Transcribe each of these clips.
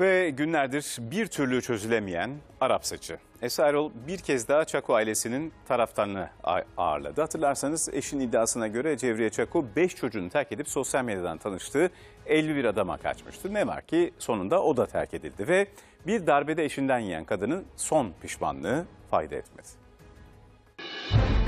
Ve günlerdir bir türlü çözülemeyen Arap saçı. Esra Erol bir kez daha Çako ailesinin taraftarını a- ağırladı. Hatırlarsanız eşin iddiasına göre Cevriye Çako 5 çocuğunu terk edip sosyal medyadan tanıştığı evli bir adama kaçmıştı. Ne var ki sonunda o da terk edildi ve bir darbede eşinden yiyen kadının son pişmanlığı fayda etmedi.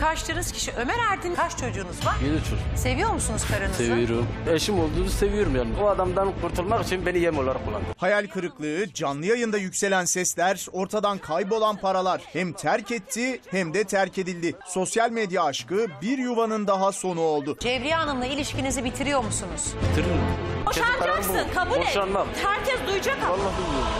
Kaçtığınız kişi Ömer Erdin kaç çocuğunuz var? Yedi çocuk. Seviyor musunuz karınızı? Seviyorum. Eşim olduğunu seviyorum yani. O adamdan kurtulmak için beni yem olarak kullandı. Hayal kırıklığı, canlı yayında yükselen sesler, ortadan kaybolan paralar hem terk etti hem de terk edildi. Sosyal medya aşkı bir yuvanın daha sonu oldu. Cevriye Hanım'la ilişkinizi bitiriyor musunuz? Bitiririm. Boşanacaksın kabul et. Boşanmam. Herkes duyacak ama. Vallahi bilmiyorum.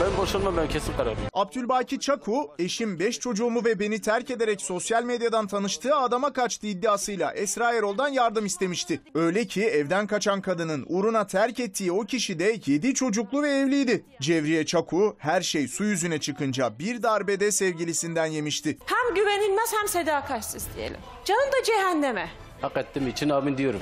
Ben boşanmam ben kesin kararım. Abdülbaki Çaku, eşim 5 çocuğumu ve beni terk ederek sosyal medyadan tanıştığı adama kaçtı iddiasıyla Esra Erol'dan yardım istemişti. Öyle ki evden kaçan kadının uğruna terk ettiği o kişi de 7 çocuklu ve evliydi. Cevriye Çaku her şey su yüzüne çıkınca bir darbede sevgilisinden yemişti. Hem güvenilmez hem sadakatsiz diyelim. Canım da cehenneme. Hak ettiğim için amin diyorum.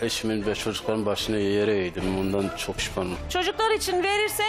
Eşimin ve çocukların başına yere eğdim. Ondan çok pişmanım. Çocuklar için verirse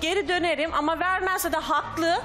geri dönerim ama vermezse de haklı.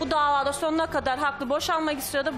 Bu davada sonuna kadar haklı. Boşanmak istiyor da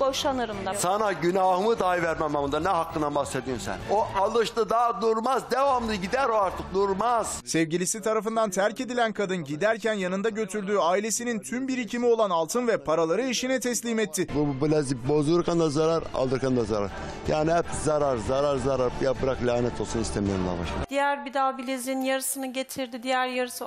boşanırım da. Sana günahımı dahi vermem ama ne hakkından bahsediyorsun sen? O alıştı daha durmaz. Devamlı gider o artık durmaz. Sevgilisi tarafından terk edilen kadın giderken yanında götürdüğü ailesinin tüm birikimi olan altın ve paraları eşine teslim etti. Bu bilezik bozulurken de zarar, alırken de zarar. Yani hep zarar, zarar, zarar. Ya bırak lanet olsun istemiyorum daha başka. Diğer bir daha bileziğin yarısını getirdi. Diğer yarısı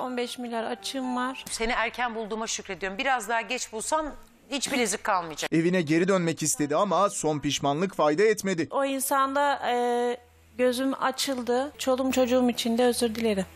15 milyar açığım var. Seni erken bulduğuma şükrediyorum. Biraz daha geç bulsam hiç bilezik kalmayacak. Evine geri dönmek istedi ama son pişmanlık fayda etmedi. O insanda e, gözüm açıldı. Çoluğum çocuğum için de özür dilerim.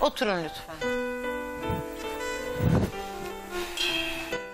Oturun lütfen.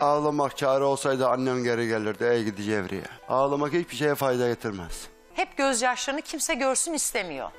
Ağlamak çare olsaydı annem geri gelirdi. Ey gidi Cevriye. Ağlamak hiçbir şeye fayda getirmez. Hep gözyaşlarını kimse görsün istemiyor.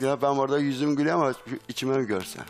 Ya ben orada yüzüm gülüyor ama içime mi görsen?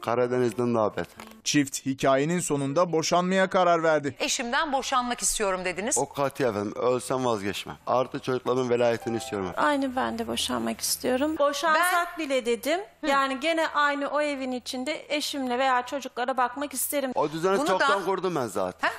Karadeniz'den daha beter. Çift hikayenin sonunda boşanmaya karar verdi. Eşimden boşanmak istiyorum dediniz. O katı efendim. Ölsem vazgeçmem. Artı çocuklarımın velayetini istiyorum. efendim. Aynı ben de boşanmak istiyorum. Boşansak bile dedim. Yani gene aynı o evin içinde eşimle veya çocuklara bakmak isterim. O düzeni Bunu çoktan da- kurdum ben zaten. He?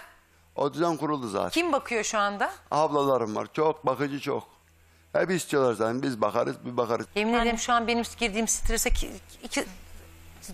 O düzen kuruldu zaten. Kim bakıyor şu anda? Ablalarım var. Çok bakıcı çok. Hep istiyorlar zaten. Biz bakarız, bir bakarız. Yemin ederim şu an benim girdiğim strese ki, iki,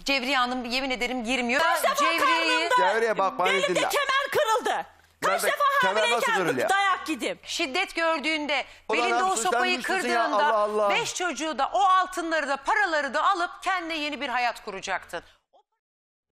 Cevriye Hanım yemin ederim girmiyor. Cevriye'yi Cevriye bak bana Benim de dinle. kemer kırıldı. Kaç Nerede? defa Kemer nasıl hamileyken kırılıyor? dayak gidim. şiddet gördüğünde Ulan belinde o sopayı ya, kırdığında Allah Allah. beş çocuğu da o altınları da paraları da alıp kendine yeni bir hayat kuracaktın.